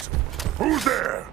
Yes! Who's there?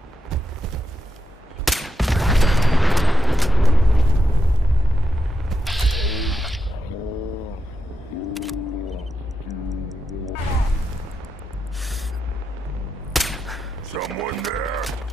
Someone there?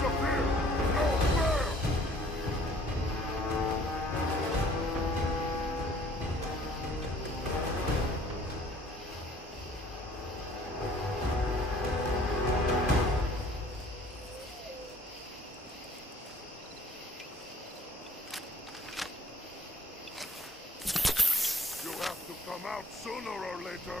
Come out sooner or later.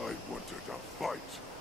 I wanted a fight.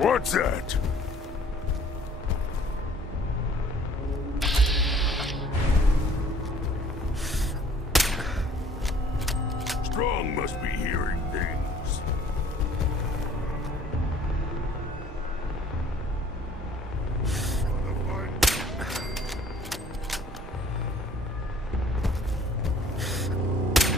What's that? Strong must be hearing things.